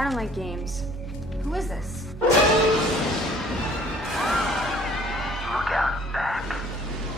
I don't like games. Who is this? Look out back. Do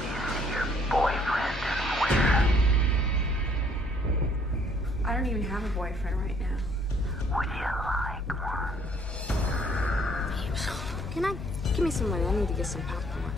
you see your boyfriend anywhere? I don't even have a boyfriend right now. Would you like one? Can I give me some money? I need to get some popcorn.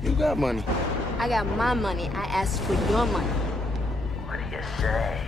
You got money. I got my money. I asked for your money. What do you say?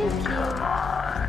Come on.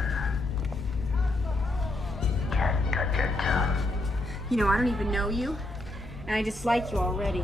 Can't cut your tongue. You know, I don't even know you, and I dislike you already.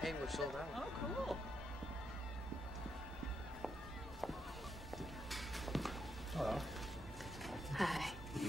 Hey, we're sold out. Oh, cool.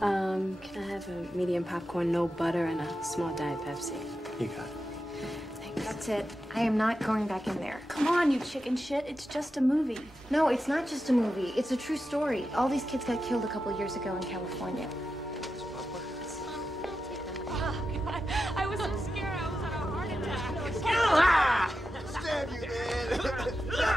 Um, can I have a medium popcorn, no butter, and a small diet Pepsi? You got it. That's it. I am not going back in there. Come on, you chicken shit. It's just a movie. No, it's not just a movie. It's a true story. All these kids got killed a couple years ago in California.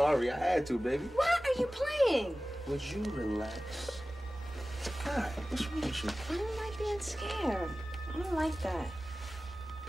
Sorry, I had to, baby. What are you playing? Would you relax? God, what's wrong with you? I don't like being scared. I don't like that.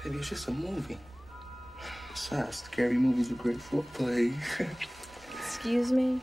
Baby, it's just a movie. Besides, scary movies are great for play. Excuse me?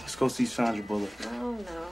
Let's go see Sandra Bullock. Oh, no.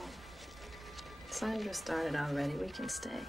Sandra started already. We can stay.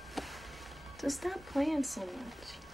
Just stop playing so much.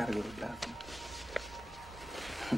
Gotta go to the bathroom.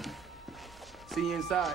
See you inside.